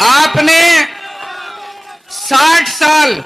आपने 60 साल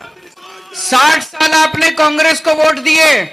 60 साल आपने कांग्रेस को वोट दिए।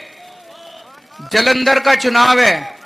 जलंधर का चुनाव है।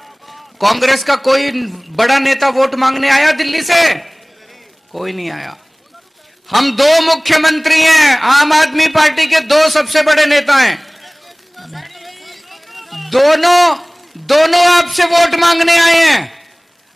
कांग्रेस का कोई बड़ा नेता वोट मांगने आया दिल्ली से? कोई नहीं आया। हम दो मुख्यमंत्री हैं, आम आदमी पार्टी के दो सबसे बड़े नेता हैं। दोनों दोनों आपसे वोट मांगने आए हैं।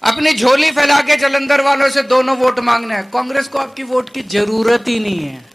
अपनी झोली फैला के जलंधर वालों से दोनों वोट मांगने हैं। कांग्रेस को आपकी वोट की ज़रूरत ही नहीं है।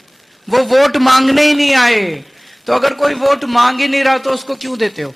वो वोट मांगने ही नहीं आए। तो अगर कोई वोट मांग ही नहीं रहा तो उसको क्यों देते हो?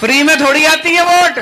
फ्री में थोड़ी आती है वोट।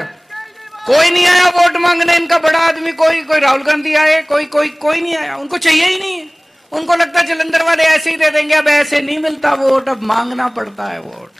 कोई नहीं आया वोट मांगने, इनका बड़ा आदमी, कोई कोई राहुल गांधी आए, कोई कोई कोई नहीं आया। उनको चाहिए ही नहीं। उनको लगता है जलंधर वाले ऐसे ही दे देंगे, अब ऐसे नहीं मिलता वोट, अब मांगना पड़ता है वोट।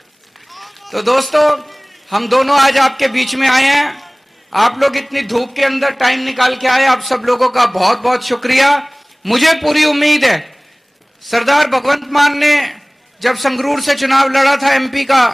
तो दोस्तों, हम दोनों आज आपके बीच में आए हैं। आप लोग इतनी धूप के अंदर टाइम निकाल के आए, आप सब लोगों का बहुत बहुत शुक्रिया। मुझे पूरी उम्मीद है, सरदार भगवंत मान ने जब संगरूर से चुनाव लड़ा था एमपी का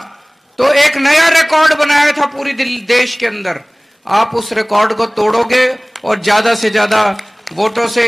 तो एक नया रिकॉर्ड बनाया था पूरी देश के अंदर। आप उस रिकॉर्ड को तोड़ोगे और ज़्यादा से ज़्यादा वोटों से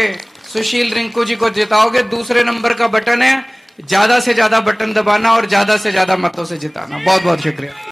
सुशील रिंकू जी को जिताओगे। दूसरे नंबर का बटन है, ज़्यादा से ज़्यादा बटन दबाना और ज़्यादा से ज़्यादा मतों से जिताना। बहुत बहुत शुक्रिया।